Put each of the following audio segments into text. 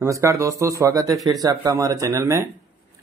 नमस्कार दोस्तों, स्वागत है फिर से आपका हमारे चैनल में।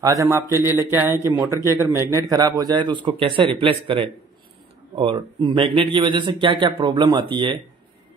आज हम आपके लिए लेके आए हैं कि मोटर की अगर मैग्नेट खराब हो जाए तो उसको कैसे रिप्लेस करें? और मैग्नेट की वजह से क्या क्या प्रॉब्लम आती है?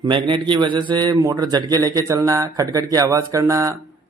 मैग्नेट की वजह से मोटर झटके लेके चलना, खटखट की आवाज़ करना,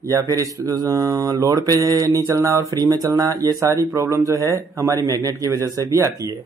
या फिर इस लोड पे नहीं चलना और फ्री में चलना, ये सारी प्रॉब्लम जो है हमारी मैग्नेट की वजह से भी आती है।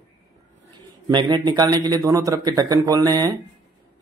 मैग्नेट निकालने के लिए दोनों तरफ़ के ढक्कन खोलने हैं।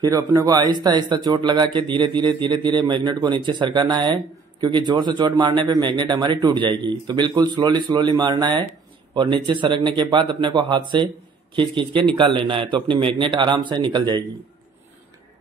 फिर अपने को आहिस्ता आहिस्ता चोट लगा के धीरे धीरे धीरे धीरे मैग्नेट को नीचे सरकाना है, क्योंकि ज़ोर से चोट मारने पे मैग्नेट हमारी टूट जाएगी। तो बिल्कुल स्लोली स्लोली मारना है और नीचे सरकने के बाद अपने को हाथ से खींच खींच के निकाल लेना है तो अपनी मैग्नेट आराम से निकल जाएगी।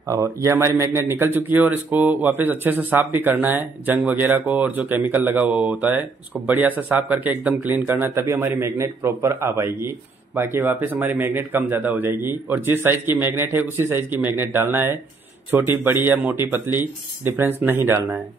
और ये हमारी मैग्नेट निकल चुकी है और इसको वापस अच्छे से साफ़ भी करना है, जंग वगैरह को और जो केमिकल लगा हुआ होता है, उसको बढ़िया से साफ़ करके एकदम क्लीन करना है, तभी हमारी मैग्नेट प्रॉपर आ पाएगी। बाकी वापस हमारी मैग्नेट कम ज़्यादा हो जाएगी। और जिस साइज़ की मैग्नेट है, उसी साइज़ की मैग्नेट डालना है। छोटी, बड़ी या मोटी पतली डिफरेंस नहीं डालना है।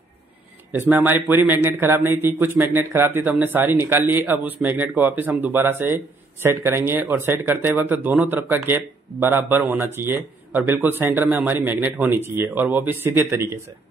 इसमें हमारी पूरी मैग्नेट खराब नहीं थी। कुछ मैग्नेट खराब थी तो हमने सारी निकाल ली। अब उस मैग्नेट को वापस हम दोबारा से सेट करेंगे। और सेट करते वक्त दोनों तरफ़ का गैप बराबर होना चाहिए। और बिल्कुल सेंटर में हमारी मैग्नेट होनी चाहिए। और वो भी सीधे तरीके से।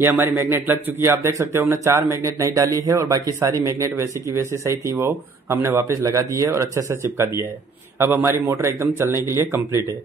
ये हमारी मैग्नेट लग चुकी है। आप देख सकते हो, हमने चार मैग्नेट नहीं डाली है और बाकी सारी मैग्नेट वैसे की वैसे सही थी वो हमने वापस लगा दी है और अच्छे से चिपका दिया है। अब हमारी मोटर एकदम चलने के लिए कंप्लीट है।